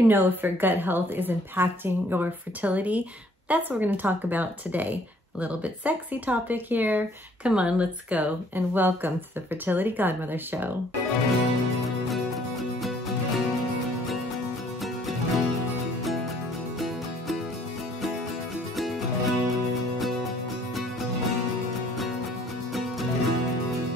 you know if your gut health is impacting your fertility? That's what we're going to talk about today. A little bit sexy topic here. Come on, let's go. And welcome to the Fertility Godmother Show.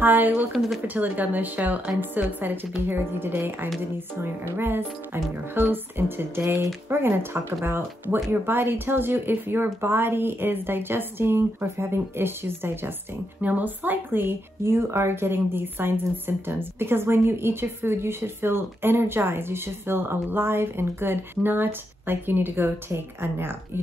Hi, welcome to the Fertility Godmother Show. I'm so excited to be here with you today. I'm Denise Noyer Erez. I'm your host, and today we're going to talk about what your body tells you if your body is digesting or if you're having issues digesting. Now, most likely you are getting these signs and symptoms because when you eat your food, you should feel energized, you should feel alive and good, not like you need to go take a nap. You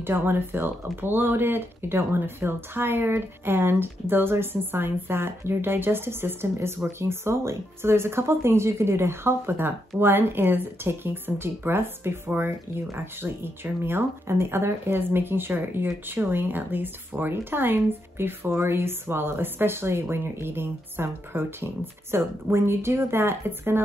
don't want to feel bloated, you don't want to feel tired, and those are some signs that your digestive system is working slowly. So there's a couple things you can do to help with that. One is taking some deep breaths before you actually eat your meal, and the other is making sure you're chewing at least 40 times before you swallow, especially when you're eating some proteins. So when you do that, it's going to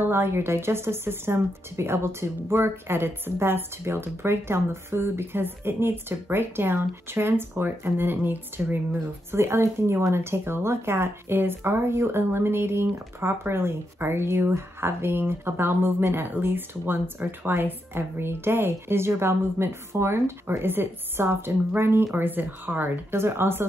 allow your digestive system to be able to work at its best, to be able to break break down the food because it needs to break down, transport, and then it needs to remove. So the other thing you wanna take a look at is, are you eliminating properly? Are you having a bowel movement at least once or twice every day? Is your bowel movement formed or is it soft and runny or is it hard? Those are also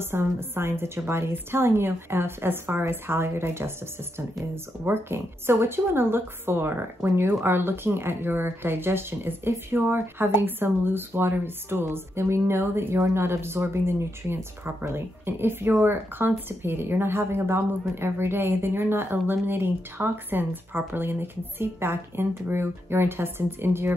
some signs that your body is telling you as, far as how your digestive system is working. So what you wanna look for when you are looking at your digestion is if you're having some loose watery stools, then we know that you're not absorbing the nutrients properly. And if you're constipated, you're not having a bowel movement every day, then you're not eliminating toxins properly and they can seep back in through your intestines into your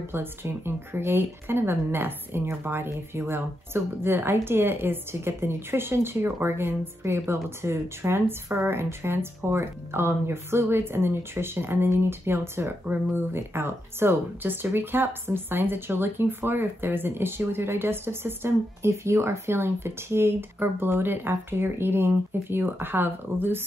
bloodstream and create kind of a mess in your body, if you will. So the idea is to get the nutrition to your organs, be able to transfer and transport um, your fluids and the nutrition, and then you need to be able to remove it out. So just to recap, some signs that you're looking for if there's an issue with your digestive system, if you are feeling fatigued or bloated after you're eating, if you have loose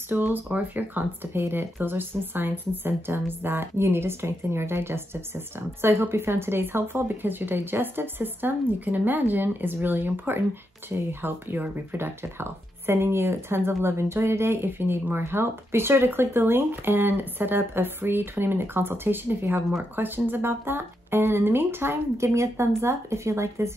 stools or if you're constipated, those are some signs and symptoms that you need to strengthen your digestive system. So I hope you found today's helpful because your digestive system, you can imagine, is really important to help your reproductive health sending you tons of love and joy today if you need more help. Be sure to click the link and set up a free 20 minute consultation if you have more questions about that. And in the meantime, give me a thumbs up if you like this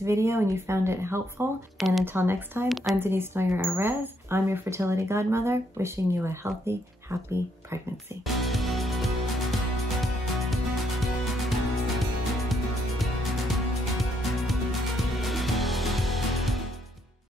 video and you found it helpful. And until next time, I'm Denise Noyer Erez. I'm your fertility godmother, wishing you a healthy, happy pregnancy.